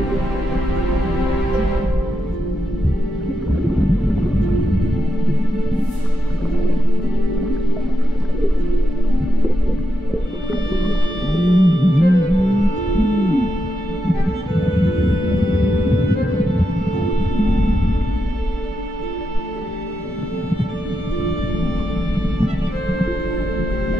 Música